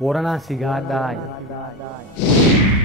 Booranaan si gaadhaa.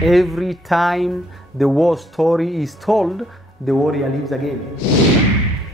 Every time the war story is told, the warrior lives again.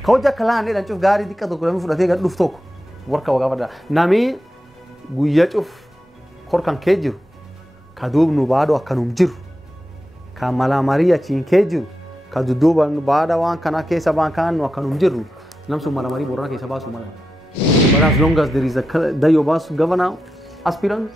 Ka hojii akka laannee dhaan cuf gaarii xiqqa tokko namni fudhatee gad dhufu warka wagaa fadhaa. Nami guyyaa cuf korkan kee jiru ka duubnu baaduu akkanum jiru ka malaa marii achiin kee jiru ka dudduuba baada waan kana keessa baan kaannu akkanum jirru namsun mala marii. But as long as there is a Dayo Basu governor aspirant,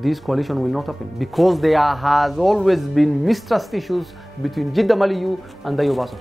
this coalition will not happen because there has always been mistrust issues between Jidda Maliyu and the Basu.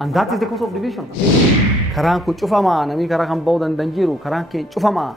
And that is the cause of division. Karaan kun cufamaa namni karaa kan ba'uu dandan jiru karaan keen cufamaa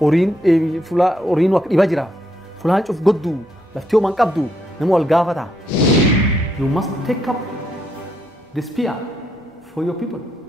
horiin fulaa horiin dhiba jira fulaan cuf goddu lafti hooman qabdu nama wal gaafata. You must take up the spear for your people.